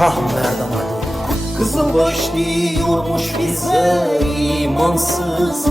Şah Merdan Ali Kızılbaş diyormuş bize imansız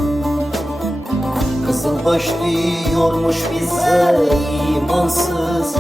Kızılbaş diyormuş bize imansız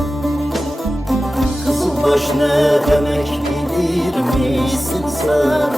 Kızılbaş ne demek bilir misin sen?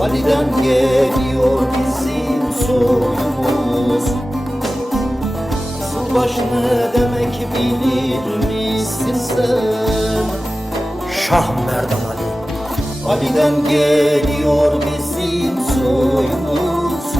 Ali'den geliyor bizim soyumuz Kızılbaş ne demek bilir misin sen? Şah Merdan Ali Ali'den geliyor bizim soyumuz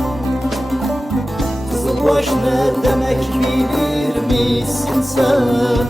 Kızılbaş ne demek bilir misin sen?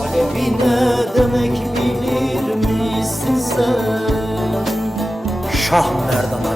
Alevi ne demek bilir misin sen? Şah Merdan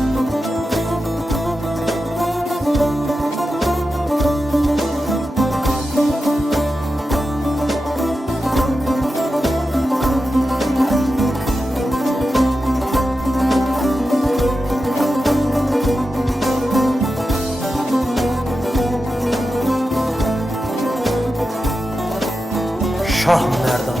Şah. Merdan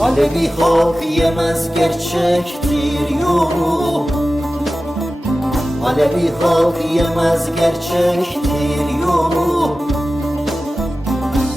Ali Alevi halk yemez gerçektir yolu Alevi halk yemez gerçektir yolu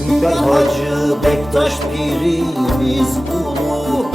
Hünkar Hacı Bektaş pirimiz ulu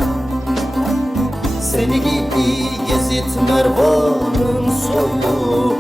Seni gibi Yezid Mervan'ın soyu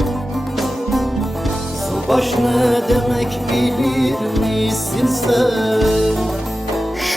Subaş ne demek bilir misin sen?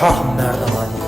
Şah Merdan Ali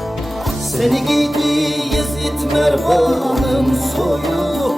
Seni giydi Yezid Mervan'ın soyu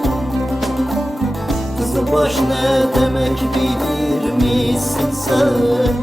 Kızılbaş ne demek bilir misin sen?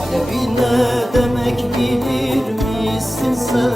Alevi ne demek bilir misin sen?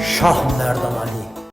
Şah Merdan Ali